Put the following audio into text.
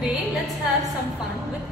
Today let's have some fun with.